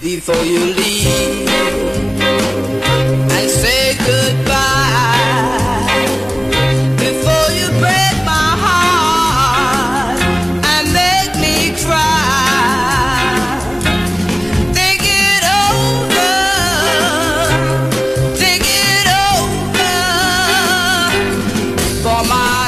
Before you leave, I say.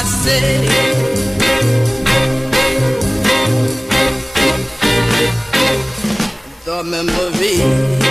say. The memory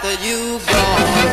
after you gone.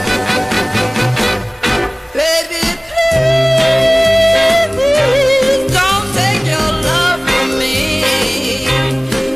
Baby, please don't take your love from me.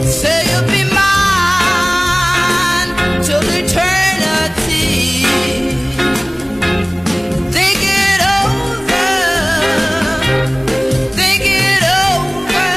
Say you'll be mine till eternity. Think it over, think it over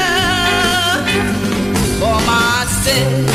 for my sake.